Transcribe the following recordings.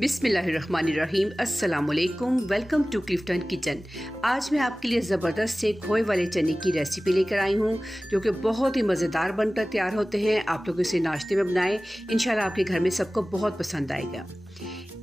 बिस्मिल्लाहिर्रहमानिर्रहीम। अस्सलाम वालेकुम वेलकम टू क्लिफ्टन किचन। आज मैं आपके लिए ज़बरदस्त से खोए वाले चने की रेसिपी लेकर आई हूँ, जो कि बहुत ही मज़ेदार बनकर तैयार होते हैं। आप लोग इसे नाश्ते में बनाएँ। इंशाल्लाह आपके घर में सबको बहुत पसंद आएगा।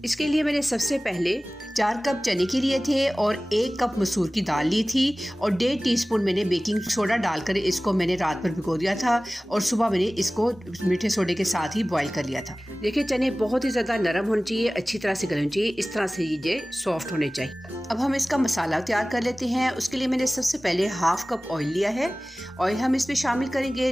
इसके लिए मैंने सबसे पहले चार कप चने के लिए थे और एक कप मसूर की दाल ली थी और डेढ़ टीस्पून मैंने बेकिंग सोडा डालकर इसको मैंने रात भर भिगो दिया था और सुबह मैंने इसको मीठे सोडे के साथ ही बॉईल कर लिया था। देखिए, चने बहुत ही ज़्यादा नरम होने चाहिए, अच्छी तरह से गलने चाहिए, इस तरह से ये सॉफ्ट होने चाहिए। अब हम इसका मसाला तैयार कर लेते हैं। उसके लिए मैंने सबसे पहले हाफ़ कप ऑयल लिया है। ऑयल हम इसमें शामिल करेंगे।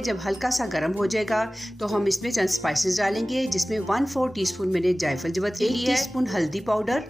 जब हल्का सा गर्म हो जाएगा तो हम इसमें चंद स्पाइसेस डालेंगे, जिसमें वन फोर टीस्पून मैंने जायफल जवत्री ली है। टीस्पून हल्दी पाउडर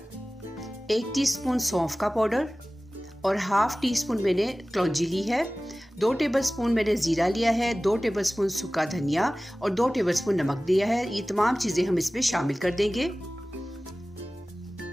एक टीस्पून सौंफ का पाउडर और हाफ़ टी स्पून मैंने क्लौजी ली है। दो टेबलस्पून मैंने ज़ीरा लिया है, दो टेबलस्पून सूखा धनिया और दो टेबलस्पून नमक दिया है। ये तमाम चीज़ें हम इसमें शामिल कर देंगे।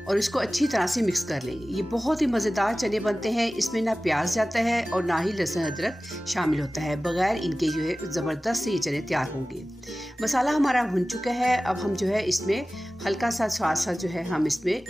और इसको अच्छी तरह से मिक्स कर लेंगे। ये बहुत ही मज़ेदार चने बनते हैं। इसमें ना प्याज जाता है और ना ही लहसुन अदरक शामिल होता है। बगैर इनके जो है, ज़बरदस्त से ये चने तैयार होंगे। मसाला हमारा भुन चुका है। अब हम जो है, इसमें हल्का सा स्वाद सा जो है, हम इसमें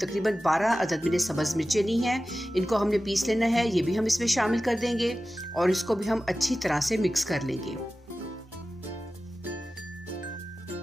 तकरीबन 12 अदद मैंने सब्ज़ मिर्चें ली हैं। इनको हमने पीस लेना है। ये भी हम इसमें शामिल कर देंगे और इसको भी हम अच्छी तरह से मिक्स कर लेंगे।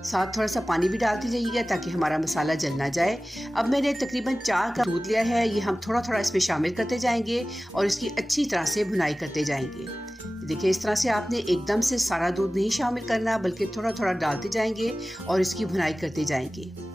साथ थोड़ा सा पानी भी डालती जाइएगा ताकि हमारा मसाला जल ना जाए। अब मैंने तकरीबन चार का दूध लिया है, ये हम थोड़ा थोड़ा इसमें शामिल करते जाएँगे और इसकी अच्छी तरह से भुनाई करते जाएँगे। देखिए, इस तरह से आपने एकदम से सारा दूध नहीं शामिल करना, बल्कि थोड़ा थोड़ा डालते जाएँगे और इसकी भुनाई करते जाएँगे।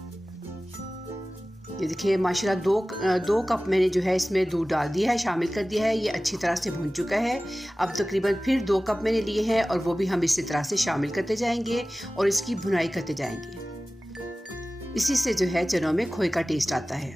ये देखिए, माशाल्लाह दो दो कप मैंने जो है इसमें दूध डाल दिया है, शामिल कर दिया है, ये अच्छी तरह से भुन चुका है। अब तकरीबन फिर दो कप मैंने लिए हैं और वो भी हम इसी तरह से शामिल करते जाएँगे और इसकी भुनाई करते जाएँगे। इसी से जो है चनों में खोए का टेस्ट आता है।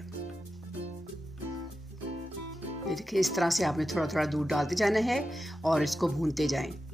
देखिए, इस तरह से आपने थोड़ा थोड़ा दूध डालते जाना है और इसको भूनते जाएँ।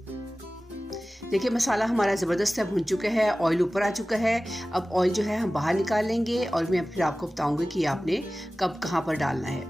देखिए, मसाला हमारा ज़बरदस्त है, भुन चुका है ऑयल ऊपर आ चुका है। अब ऑयल जो है, हम बाहर निकाल लेंगे। और मैं फिर आपको बताऊँगी कि आपने कब कहाँ पर डालना है।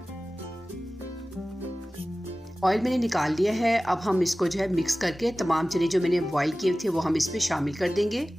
ऑयल मैंने निकाल लिया है। अब हम इसको जो है मिक्स करके तमाम चने जो मैंने बॉईल किए थे, वो हम इसमें शामिल कर देंगे।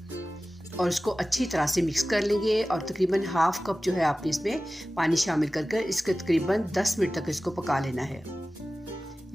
और इसको अच्छी तरह से मिक्स कर लेंगे। और तकरीबन हाफ़ कप जो है, आपने इसमें पानी शामिल कर कर, इसके तकरीबन 10 मिनट तक इसको पका लेना है।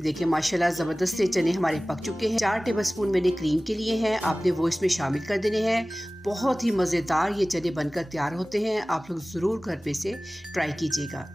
देखिए, माशाल्लाह ज़बरदस्त से चने हमारे पक चुके हैं। चार टेबल स्पून मैंने क्रीम के लिए हैं। आपने वो इसमें शामिल कर देने हैं। बहुत ही मज़ेदार ये चने बनकर तैयार होते हैं। आप लोग ज़रूर घर पे से ट्राई कीजिएगा।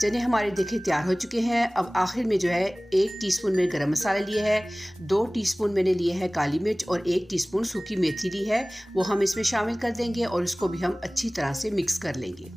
चने हमारे देखे तैयार हो चुके हैं। अब आखिर में जो है, एक टीस्पून मैंने गरम मसाला लिया है। दो टीस्पून मैंने लिया है काली मिर्च और एक टीस्पून सूखी मेथी ली है। वो हम इसमें शामिल कर देंगे और इसको भी हम अच्छी तरह से मिक्स कर लेंगे।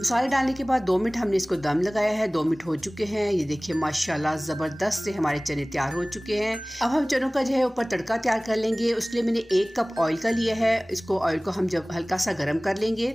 मसाले डालने के बाद दो मिनट हमने इसको दम लगाया है, दो मिनट हो चुके हैं। ये देखिए, माशाल्लाह ज़बरदस्त से हमारे चने तैयार हो चुके हैं। अब हम चनों का जो है ऊपर तड़का तैयार कर लेंगे। उसके लिए मैंने एक कप ऑयल का लिया है। इसको ऑयल को हम जब हल्का सा गर्म कर लेंगे।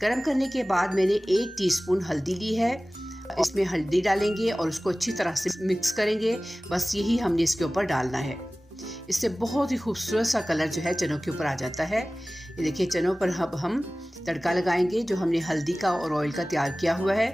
गर्म करने के बाद मैंने एक टी हल्दी ली है। इसमें हल्दी डालेंगे और उसको अच्छी तरह से मिक्स करेंगे। बस यही हमने इसके ऊपर डालना है। इससे बहुत ही खूबसूरत सा कलर जो है चनों के ऊपर आ जाता है। ये देखिए, चनों पर अब हम तड़का लगाएँगे, जो हमने हल्दी का और ऑयल का तैयार किया हुआ है।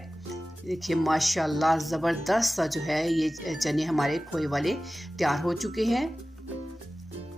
देखिए, माशाल्लाह, ज़बरदस्त सा जो है ये चने हमारे खोए वाले तैयार हो चुके हैं।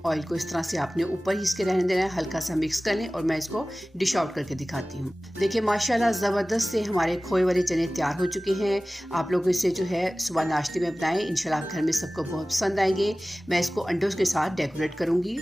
ऑयल को इस तरह से आपने ऊपर ही इसके रहने देना है, हल्का सा मिक्स कर लें और मैं इसको डिश आउट करके दिखाती हूँ। देखिए, माशाल्लाह, ज़बरदस्त से हमारे खोए वाले चने तैयार हो चुके हैं। आप लोग इसे जो है सुबह नाश्ते में बनाएँ, इंशाल्लाह घर में सबको बहुत पसंद आएँगे। मैं इसको अंडों के साथ डेकोरेट करूँगी।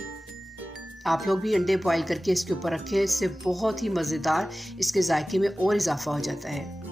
आप लोग भी अंडे बॉईल करके इसके ऊपर रखें, इससे बहुत ही मज़ेदार इसके जायके में और इजाफा हो जाता है।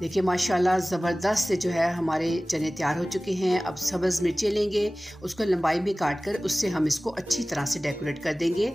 देखिए, माशाल्लाह ज़बरदस्त से जो है हमारे चने तैयार हो चुके हैं। अब सब्ज़ मिर्चें लेंगे, उसको लंबाई में काट कर उससे हम इसको अच्छी तरह से डेकोरेट कर देंगे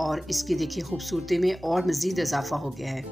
और इसकी देखिए खूबसूरती में और मज़ीद इजाफा हो गया है।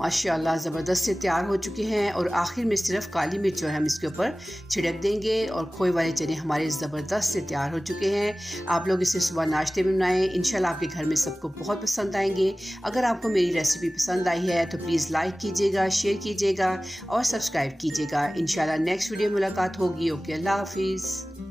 माशाल्लाह, ज़बरदस्त से तैयार हो चुके हैं और आखिर में सिर्फ़ काली मिर्च जो है हम इसके ऊपर छिड़क देंगे और खोए वाले चने हमारे ज़बरदस्त से तैयार हो चुके हैं। आप लोग इसे सुबह नाश्ते में बनाएँ, इंशाल्लाह आपके घर में सबको बहुत पसंद आएँगे। अगर आपको मेरी रेसिपी पसंद आई है तो प्लीज़ लाइक कीजिएगा शेयर कीजिएगा और सब्सक्राइब कीजिएगा। इन नेक्स्ट वीडियो मुलाकात होगी। ओके, अल्लाह हाफिज़।